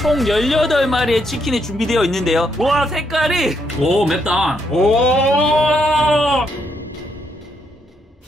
총 18마리의 치킨이 준비되어 있는데요. 와, 색깔이! 오, 맵다. 오!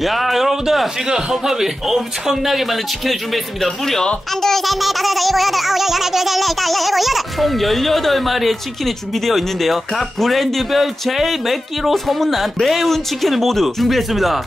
야, 여러분들! 지금 허팝이 엄청나게 많은 치킨을 준비했습니다. 무려 한, 둘, 셋, 넷, 다섯, 여섯, 일곱, 여덟, 아홉, 열, 열하나, 둘, 셋, 넷, 다섯, 일곱, 여덟. 총 18마리의 치킨이 준비되어 있는데요. 각 브랜드별 제일 맵기로 소문난 매운 치킨을 모두 준비했습니다.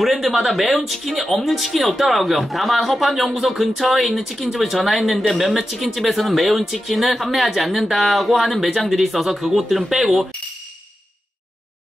브랜드마다 매운 치킨이 없는 치킨이 없더라고요. 다만 허팝 연구소 근처에 있는 치킨집을 전화했는데 몇몇 치킨집에서는 매운 치킨을 판매하지 않는다고 하는 매장들이 있어서 그곳들은 빼고.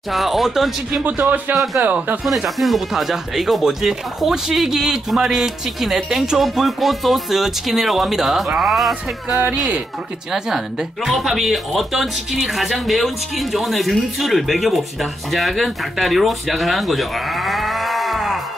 자 어떤 치킨부터 시작할까요? 일단 손에 잡히는 것부터 하자. 자, 이거 뭐지? 호식이 두 마리 치킨에 땡초 불꽃 소스 치킨이라고 합니다. 와 색깔이 그렇게 진하진 않은데? 그럼 허팝이 어떤 치킨이 가장 매운 치킨인지 오늘 등수를 매겨봅시다. 시작은 닭다리로 시작을 하는 거죠. 아. 우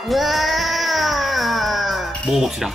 와. 먹어봅시다.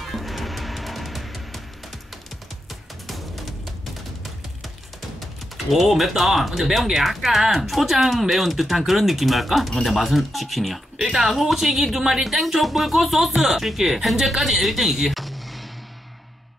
오 맵다. 근데 매운 게 약간 초장 매운 듯한 그런 느낌이랄까? 근데 맛은 치킨이야. 일단 호식이 두 마리 땡초 불꽃 소스. 치킨 현재까지 1등이지.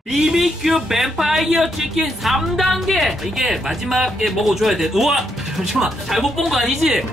BBQ 뱀파이어 치킨 3단계. 이게 마지막에 먹어줘야 돼. 우와 잠시만. 잘못 본 거 아니지?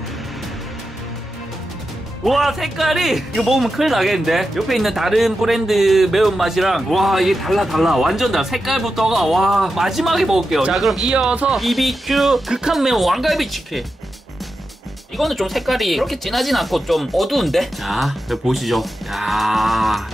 와 색깔이. 이거 먹으면 큰일 나겠는데? 옆에 있는 다른 브랜드 매운맛이랑 와 이게 달라 달라. 완전 달라. 색깔부터가 와 마지막에 먹을게요. 자 그럼 이어서 BBQ 극한 매운 왕갈비 치킨. 이거는 좀 색깔이 그렇게 진하진 않고 좀 어두운데? 자 보시죠. 야.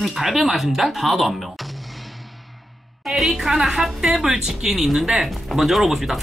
음, 갈비 맛인데 하나도 안 매워. 페리카나 핫데블 치킨이 있는데 한번 열어봅시다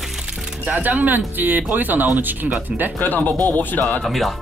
짜장면집 거기서 나오는 치킨 같은데? 그래도 한번 먹어봅시다. 갑니다.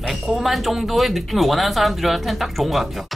매콤한 정도의 느낌을 원하는 사람들한테는 딱 좋은 것 같아요.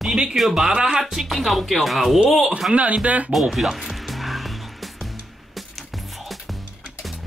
BBQ 마라핫 치킨 가볼게요. 자, 오! 장난 아닌데? 먹어봅시다.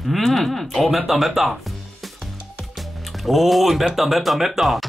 음, 어 맵다 맵다. 오 맵다 맵다 맵다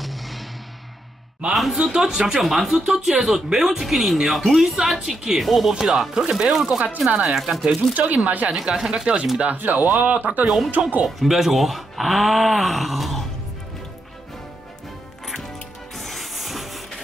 맘스터치 잠시만 맘스터치에서 매운 치킨이 있네요. 불사 치킨. 먹어봅시다. 그렇게 매울 것 같진 않아요. 약간 대중적인 맛이 아닐까 생각되어집니다. 봅시다. 와 닭다리 엄청 커. 준비하시고. 아.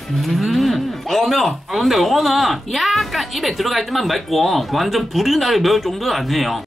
음, 어, 매워. 아, 근데 이거는 약간 입에 들어갈 때만 맵고 완전 불이 나게 매울 정도는 아니에요.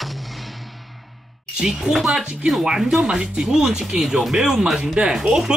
지코바 치킨 완전 맛있지. 구운 치킨이죠. 매운 맛인데. 오픈!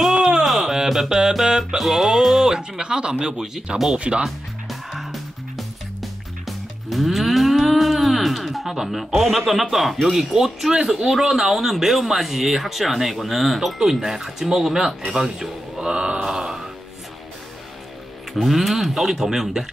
빼빼빼빼빼 오 잠시만 하나도 안 매워 보이지? 자 먹어봅시다. 음 하나도 안 매워. 어 맵다 맵다. 여기 고추에서 우러나오는 매운맛이 확실하네 이거는. 떡도 있네 같이 먹으면 대박이죠. 와. 음 떡이 더 매운데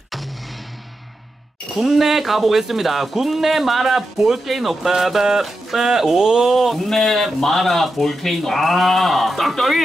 굽네 가보겠습니다. 굽네 마라 볼케이노 빠바빠 오 굽네 마라 볼케이노 아 딱딱이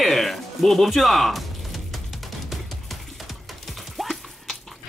뭐 봅시다.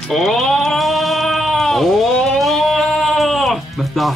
오, 오 맵다.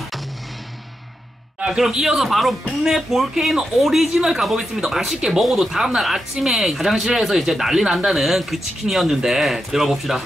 자 그럼 이어서 바로 굽네 볼케이노 오리지널 가보겠습니다 맛있게 먹어도 다음날 아침에 화장실에서 이제 난리 난다는 그 치킨이었는데 열어봅시다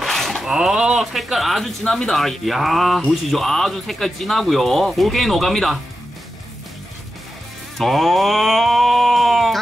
아 색깔 아주 진합니다. 이야 보이시죠? 아주 색깔 진하고요. 볼케이노 갑니다. 어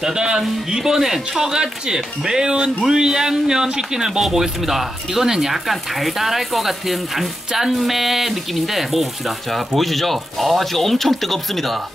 짜잔. 이번엔 처갓집 매운 불양념 치킨을 먹어보겠습니다. 이거는 약간 달달할 것 같은 단짠매 느낌인데 먹어봅시다. 자 보이시죠? 아 지금 엄청 뜨겁습니다.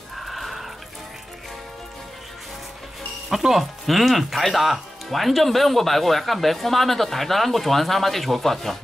아 좋아. 음 달다 완전 매운 거 말고 약간 매콤하면서 달달한 거 좋아하는 사람한테 좋을 것 같아요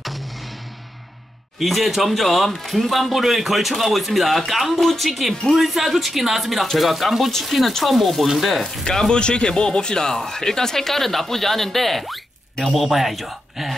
이제 점점 중반부를 걸쳐가고 있습니다. 깐부치킨, 불사조치킨 나왔습니다. 제가 깐부치킨은 처음 먹어보는데 깐부치킨 먹어봅시다. 일단 색깔은 나쁘지 않은데 내가 먹어봐야 알죠. 에휴.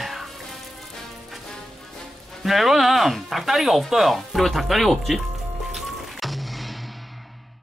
네, 이거는 닭다리가 없어요. 왜 닭다리가 없지?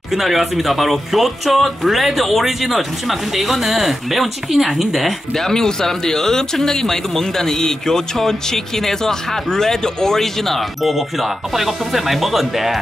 그날이 왔습니다. 바로 교촌 레드 오리지널. 잠시만, 근데 이거는 매운 치킨이 아닌데. 대한민국 사람들이 엄청나게 많이도 먹는다는 이 교촌 치킨에서 핫 레드 오리지널. 먹어봅시다. 아빠 이거 평소에 많이 먹었는데.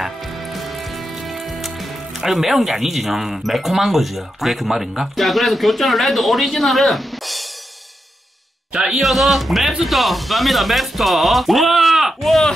아, 이거 매운 게 아니지, 그냥. 매콤한 거지. 그게 그 말인가? 자, 그래서 교촌 레드 오리지널은 자, 이어서 맵스터 갑니다. 맵스터. 우와! 봅시다. 와,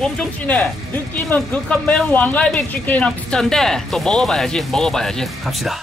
엄청 진해. 느낌은 극한 매운 왕갈비 치킨이랑 비슷한데 또 먹어봐야지. 먹어봐야지. 갑시다.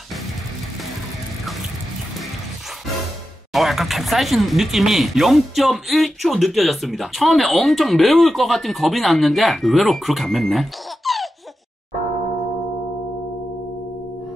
어, 약간 캡사이신 느낌이 0.1초 느껴졌습니다. 처음에 엄청 매울 것 같은 겁이 났는데 의외로 그렇게 안 맵네.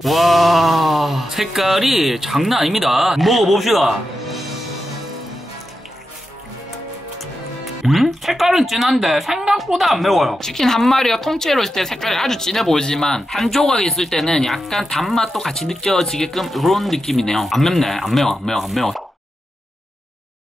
와, 색깔이 장난 아닙니다. 먹어봅시다. 색깔은 진한데 생각보다 안 매워요. 치킨 한 마리가 통째로 있을 때 색깔이 아주 진해 보이지만 한 조각 있을 때는 약간 단맛도 같이 느껴지게끔 그런 느낌이네요. 안 맵네. 안 매워. 안 매워. 안 매워.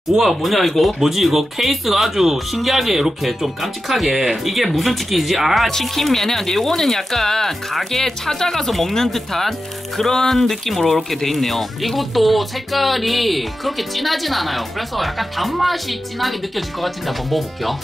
우와 뭐냐 이거? 뭐지 이거? 케이스가 아주 신기하게 이렇게 좀 깜찍하게. 이게 무슨 치킨이지? 아 치킨면은 이거는 약간 가게에 찾아가서 먹는 듯한 그런 느낌으로 이렇게 돼 있네요. 이것도 색깔이 그렇게 진하진 않아요. 그래서 약간 단맛이 진하게 느껴질 것 같은데 한번 먹어볼게요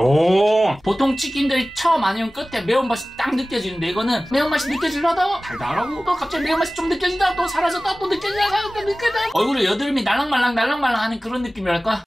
오. 보통 치킨들이 처음 아니면 끝에 매운맛이 딱 느껴지는데 이거는 매운맛이 느껴지려다? 달달하고? 또 갑자기 매운맛이 좀 느껴진다? 또 사라졌다? 또 느껴진다 또 느껴진다 얼굴에 여드름이 날랑말랑 날랑말랑 하는 그런 느낌이랄까?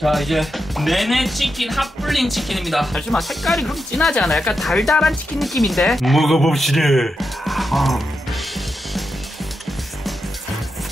자 이제 내내 치킨 핫플링 치킨입니다. 잠시만 색깔이 그렇게 진하지 않아. 약간 달달한 치킨 느낌인데. 먹어봅시다.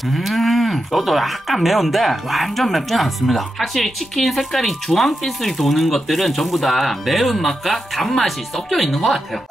음, 이것도 약간 매운데 완전 맵진 않습니다. 확실히 치킨 색깔이 주황빛을 도는 것들은 전부 다 매운맛과 단맛이 섞여 있는 것 같아요.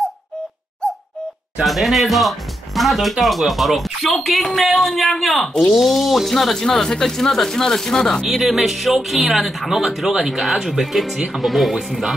자, 내내에서 하나 더 있더라고요. 바로 쇼킹 매운 양념. 오, 진하다, 진하다. 색깔 진하다, 진하다, 진하다. 이름에 쇼킹이라는 단어가 들어가니까 아주 맵겠지. 한번 먹어보겠습니다.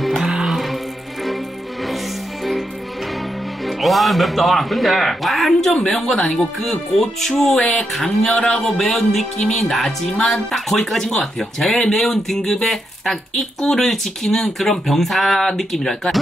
와 맵다. 근데 완전 매운 건 아니고 그 고추의 강렬하고 매운 느낌이 나지만 딱 거기까지인 것 같아요. 제일 매운 등급의 딱 입구를 지키는 그런 병사 느낌이랄까?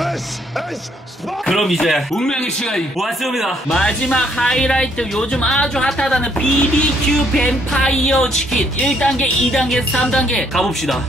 그럼 이제 운명의 시간이 왔습니다. 마지막 하이라이트 요즘 아주 핫하다는 BBQ 뱀파이어 치킨. 1단계 2단계 3단계 가봅시다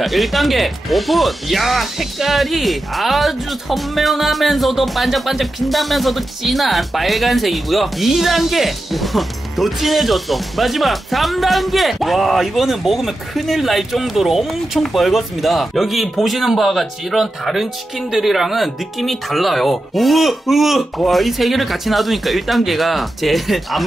자 1단계 오픈! 야 색깔이 아주 선명하면서도 반짝반짝 핀다면서도 진한 빨간색이고요. 2단계 우와, 더 진해졌어. 마지막 3단계 와 이거는 먹으면 큰일 날 정도로 엄청 빨갛습니다. 여기 보시는 바와 같이 이런 다른 치킨들이랑은 느낌이 달라요. 우와 우와! 와이 세 개를 같이 놔두니까 1단계가 제일 안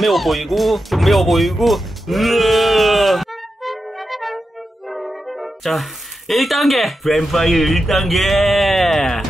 매워 보이고 좀 매워 보이고 우와 자, 1단계! 뱀파이어 1단계!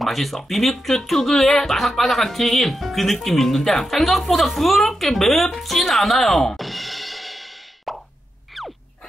맛있어. 비비큐 특유의 바삭바삭한 튀김 그 느낌이 있는데 생각보다 그렇게 맵진 않아요.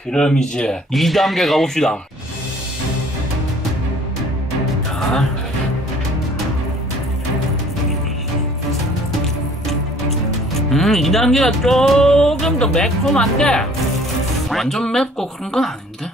그럼 이제 2단계 가봅시다. 자. 음, 2단계가 조금 더 매콤한데 완전 맵고 그런 건 아닌데.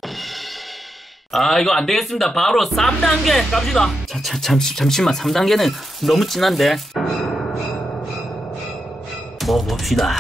아 이거 안 되겠습니다. 바로 3단계 갑시다. 자, 자, 잠시, 잠시만. 3단계는 너무 진한데. 먹어봅시다.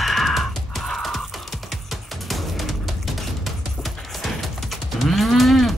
음.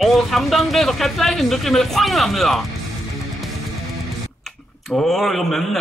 어, 3단계에서 캡사이신 느낌이 확 납니다 오 이거 맵네.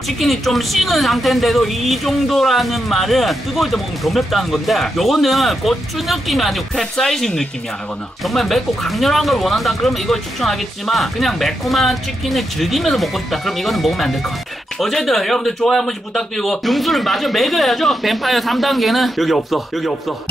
치킨이 좀 식은 상태인데도 이 정도라는 말은 뜨거울 때 먹으면 더 맵다는 건데 요거는 고추 느낌이 아니고 캡사이신 느낌이야 이거는. 정말 맵고 강렬한 걸 원한다 그러면 이걸 추천하겠지만 그냥 매콤한 치킨을 즐기면서 먹고 싶다 그럼 이거는 먹으면 안 될 것 같아. 어쨌든 여러분들 좋아요 한 번씩 부탁드리고 등수를 마저 매겨야죠. 뱀파이어 3단계는. 여기 없어. 여기 없어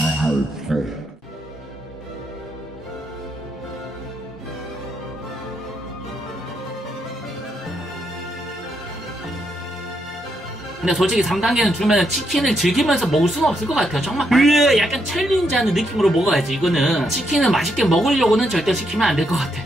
근데 솔직히 3단계는 주면 치킨을 즐기면서 먹을 수는 없을 것 같아요. 정말 으 약간 challenge 하는 느낌으로 먹어야지. 이거는 치킨을 맛있게 먹으려고는 절대 시키면 안 될 것 같아.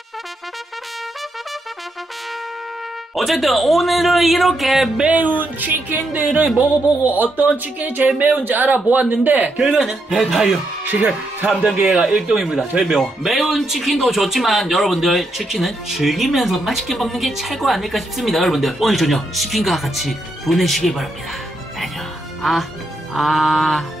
어쨌든 오늘은 이렇게 매운 치킨들을 먹어보고 어떤 치킨이 제일 매운지 알아보았는데 결과는 뱀파이 어 치킨 3단계가 1등입니다. 제일 매워. 매운 치킨도 좋지만 여러분들 치킨은 즐기면서 맛있게 먹는 게 최고 아닐까 싶습니다. 여러분들 오늘 저녁 치킨과 같이 보내시길 바랍니다. 안녕. 아, 아.